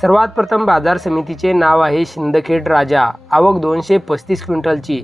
सर्वात प्रथम बाजार समितीचे नाव आहे शिंदखेड राजा. आवक दोनशे पस्तीस क्विंटलची.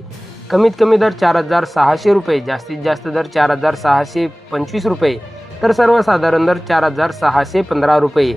कमीत कमी दर चार हजार सहाशे रुपये जास्तीत जास्त दर चार हजार सहाशे पंचवीस रुपये तर सर्वसाधारण दर चार हजार सहाशे पंधरा रुपये.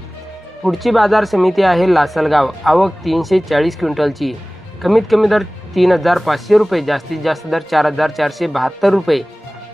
पुढची बाजार समिती आहे लासलगाव. आवक तीनशे चाळीस क्विंटलची. कमीत कमी दर तीन हजार पाचशे रुपये जास्तीत जास्त दर चार हजार चारशे बहात्तर रुपये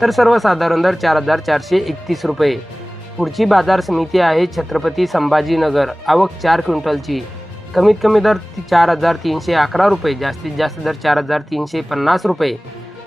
तर सर्वसाधारण दर चार हजार चारशे एकतीस रुपये. पुढची बाजार समिती आहे छत्रपती संभाजीनगर. आवक चार क्विंटलची. कमीत कमी दर चार हजार तीनशे अकरा रुपये जास्तीत जास्त दर चार हजार तीनशे पन्नास रुपये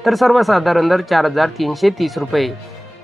तर सर्वसाधारण दर चार हजार तीनशे तीस रुपये.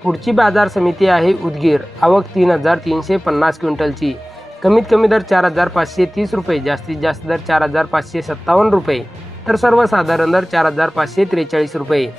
पुढची बाजार समिती आहे उदगीर. आवक तीन हजार तीनशे पन्नास क्विंटलची. कमीत कमी दर चार हजार पाचशे तीस रुपये जास्तीत जास्त दर चार हजार पाचशे सत्तावन्न रुपये तर सर्वसाधारण दर चार हजार पाचशे त्रेचाळीस रुपये.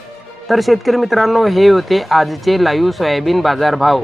तर शेतकरी मित्रांनो हे होते आजचे लाईव्ह सोयाबीन बाजार भाव